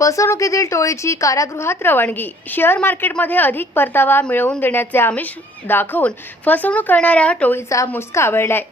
फसवणुकीतील टोळीची कारागृहात रवानगी. शेअर मार्केटमध्ये अधिक परतावा मिळवून देण्याचे आमिष दाखवून फसवणूक करणाऱ्या टोळीचा मुसका आवडलाय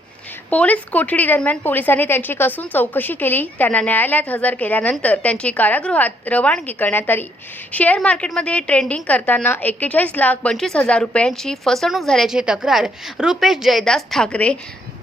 पोलीस कोठडी दरम्यान पोलिसांनी त्यांची कसून चौकशी केली त्यांना न्यायालयात हजर केल्यानंतर त्यांची कारागृहात रवानगी करण्यात आली. शेअर मार्केटमध्ये ट्रेंडिंग करताना एक्केचाळीस लाख पंचवीस हजार रुपयांची फसवणूक झाल्याची तक्रार रुपेश जयदास ठाकरे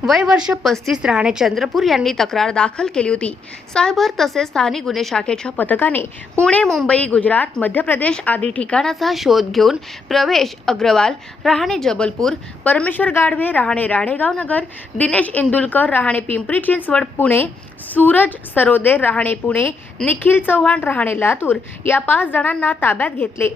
वय वर्ष पस्तीस राहणे चंद्रपूर यांनी तक्रार दाखल केली होती. सायबर तसेच स्थानिक गुन्हे शाखेच्या पथकाने पुणे मुंबई गुजरात मध्य प्रदेश आदी ठिकाणाचा शोध घेऊन प्रवेश अग्रवाल राहणे जबलपूर परमेश्वर गाढवे राहणे राणेगाव नगर दिनेश इंदुलकर राहणे पिंपरी चिंचवड पुणे सूरज सरोदे राहणे पुणे निखिल चव्हाण राहणे लातूर या पाच जणांना ताब्यात घेतले.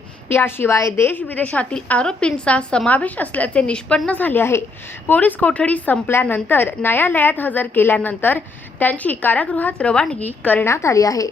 याशिवाय देश विदेशातील आरोपींचा समावेश असल्याचे निष्पन्न झाले आहे. पोलीस कोठडी संपल्यानंतर न्यायालयात हजर केल्यानंतर त्यांची कारागृहात रवानगी करण्यात आली आहे.